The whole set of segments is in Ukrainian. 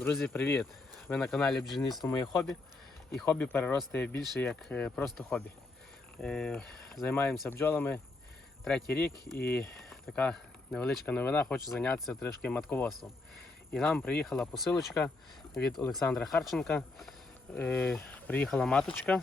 Друзі, привіт! Ви на каналі Бджільництво Моє хобі. І хобі переросте більше як е, просто хобі. Е, Займаємося бджолами третій рік і така невеличка новина, хочу зайнятися трішки матководством. І нам приїхала посилочка від Олександра Харченка. Е, Приїхала маточка.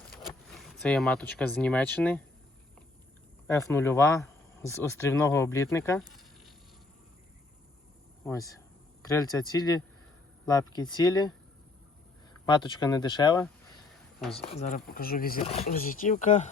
Це є маточка з Німеччини. F0 з острівного облітника. Ось. Крильця цілі, лапки цілі. Маточка не дешева. Ось, зараз покажу візитівка.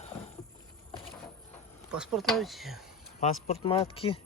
Паспорт навіть. Паспорт матки,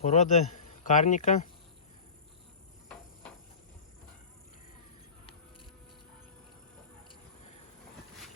породи карніка.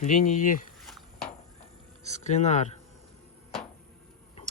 Лінії склінар.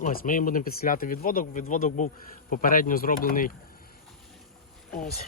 Ось, ми їм будемо підселяти відводок. Відводок був попередньо зроблений. Ось.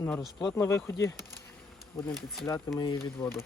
На розплод на виході. Будемо підселяти ми її відводок.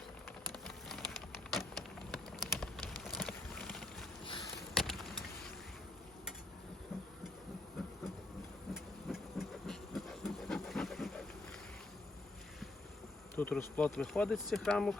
Тут розплод виходить з цих рамок.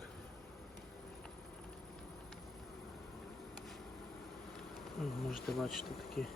Можете бачити такі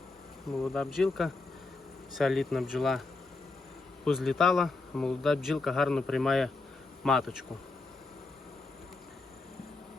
молода бджілка. Вся літна бджола позлітала, молода бджілка гарно приймає маточку.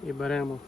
І беремо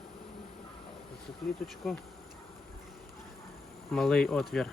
цю кліточку, малий отвір.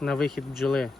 на вихід бджоли.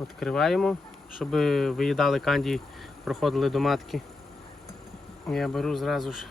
Відкриваємо, щоб виїдали канді, проходили до матки. Я беру зразу ж,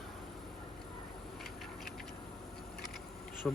щоб,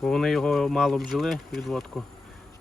бо вони його мало бджоли відводку,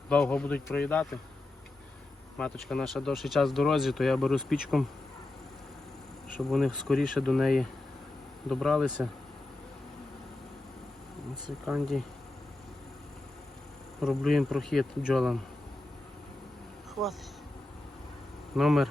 довго будуть проїдати. Маточка наша довший час в дорозі, то я беру спічком, щоб вони скоріше до неї добралися. Ось і. Роблю їм прохід бджолам. Хватить. Номер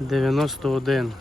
91.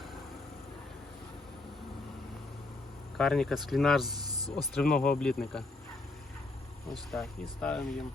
Карніка склінар з острівного облітника. Ось так. І ставимо їм.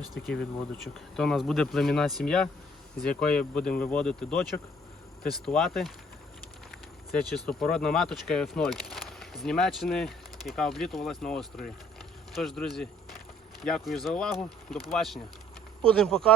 Ось такий відводочок. То у нас буде племінна сім'я, з якої будемо виводити дочок, тестувати. Це чистопородна маточка F0 з Німеччини, яка облітувалась на острові. Тож, друзі, дякую за увагу. До побачення. Будемо показувати.